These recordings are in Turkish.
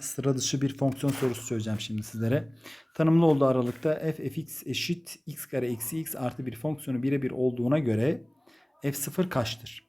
Sıra dışı bir fonksiyon sorusu çözeceğim şimdi sizlere. Tanımlı olduğu aralıkta f fx eşit x kare eksi x artı bir fonksiyonu birebir olduğuna göre f0 kaçtır?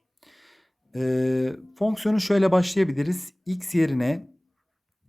Ee, fonksiyonu şöyle başlayabiliriz. x yerine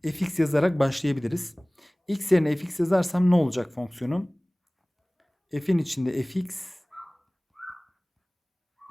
fx yazarak başlayabiliriz. x yerine fx yazarsam ne olacak fonksiyonum? f'in içinde fx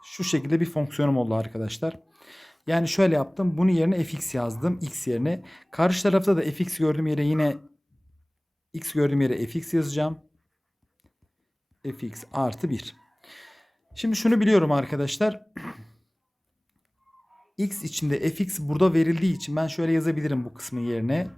şu şekilde bir fonksiyonum oldu arkadaşlar. Yani şöyle yaptım. Bunun yerine fx yazdım. x yerine. Karşı tarafta da fx gördüğüm yere yine x gördüğüm yere fx yazacağım. fx artı 1. Şimdi şunu biliyorum arkadaşlar. x içinde fx burada verildiği için ben şöyle yazabilirim bu kısmın yerine.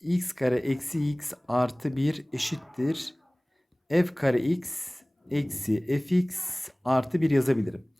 x kare eksi x artı 1 eşittir. f kare x eksi fx artı 1 yazabilirim.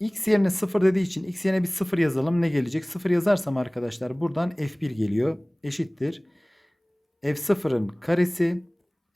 X yerine 0 dediği için x yerine bir 0 yazalım. Ne gelecek? 0 yazarsam arkadaşlar buradan f1 geliyor. Eşittir. f0'ın karesi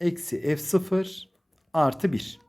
eksi f0 artı 1.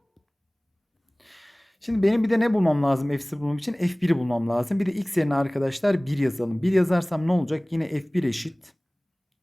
Şimdi benim bir de ne bulmam lazım f0 bulmam için? f1'i bulmam lazım. Bir de x yerine arkadaşlar 1 yazalım. 1 yazarsam ne olacak? Yine f1 eşit.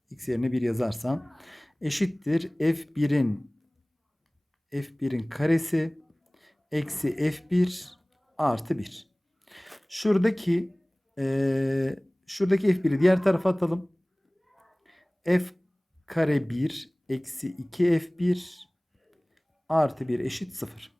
x yerine 1 yazarsam eşittir. f1'in f1'in karesi eksi f1 artı 1. Şuradaki e, şuradaki f1'i diğer tarafa atalım. f kare 1 eksi 2 f1 artı 1 eşit 0.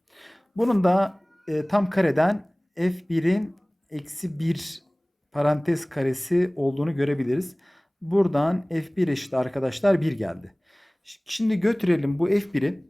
Bunun da e, tam kareden f1'in eksi 1 parantez karesi olduğunu görebiliriz. Buradan f1 eşit arkadaşlar 1 geldi. Şimdi götürelim bu f1'i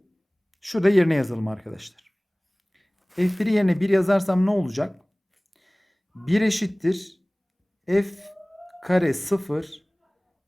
şurada yerine yazalım arkadaşlar. F1 yerine 1 yazarsam ne olacak? 1 eşittir. F kare 0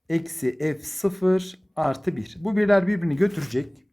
eksi F0 artı 1. Bu birler birbirini götürecek.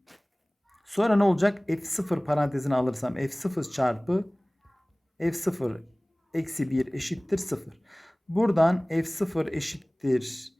Sonra ne olacak? F0 parantezine alırsam F0 çarpı F0 eksi 1 eşittir 0. Buradan F0 eşittir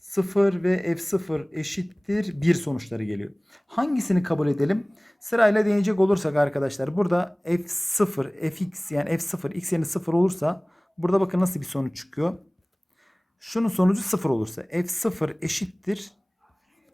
0 ve f0 eşittir 1 sonuçları geliyor. Hangisini kabul edelim? Sırayla deneyecek olursak arkadaşlar burada f0 fx yani f0 x yerine 0 olursa burada bakın nasıl bir sonuç çıkıyor. Şunun sonucu 0 olursa f0 eşittir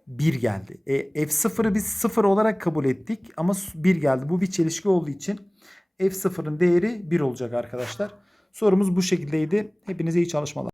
1 geldi. E, f0'ı biz 0 olarak kabul ettik ama 1 geldi. Bu bir çelişki olduğu için f0'ın değeri 1 olacak arkadaşlar. Sorumuz bu şekildeydi. Hepinize iyi çalışmalar.